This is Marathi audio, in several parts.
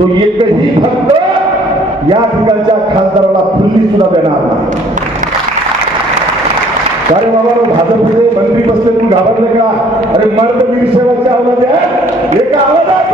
तो एकही भक्त या ठिकाणच्या खासदाराला फुल्ली सुद्धा देणार नाही. अरे बाबा भाजपचे मंत्री बसले तुम्ही घाबरले का? अरे मर्द वीर सेवाच्या आवाज आहे. एका आवाजात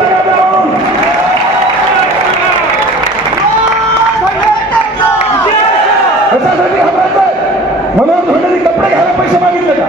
म्हणून कपडे घ्यायला पैसे मागितले का?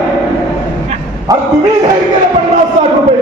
तुम्ही जाहीर केले पन्नास लाख रुपये.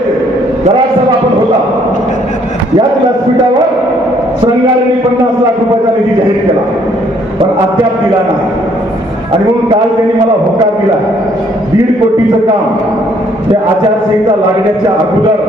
कराड साहेब आपण होता. याच व्यासपीठ श्रंगारेंनी पन्नास लाख रुपयाचा निधी जाहीर केला पण अद्याप दिला नाही. आणि म्हणून काल त्यांनी मला होकार दिला. दीड कोटीचं काम त्या आचारसंहिता लागण्याच्या अगोदर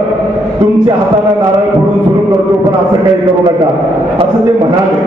तुमच्या हाताने नारळ फोडून सुरू करतो पण असं काही करू नका. असं ते म्हणाले.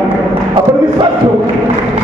आपण विश्वास ठेवू.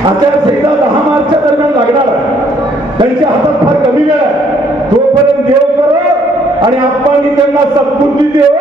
आचारसंहिता दहा मार्चच्या दरम्यान लागणार आहे. त्यांच्या हातात फार कमी वेळ आहे. तोपर्यंत देव करत आणि आपण त्यांना सत्पुर्ती देव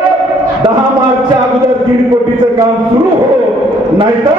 दहा मार्चच्या अगोदर दीड कोटीचं काम सुरू हो नाहीतर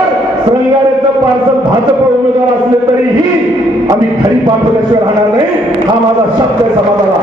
श्रंगार पार्सल भाजप उमेदवार असले तरीही आम्ही खरी पाठवल्याशिवाय राहणार नाही. हा माझा शब्द आहे समाजाला.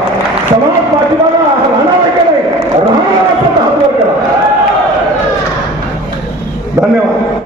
समाज पाठीमागा राहणार आहे का नाही? राहणार असं हातवर करा. धन्यवाद.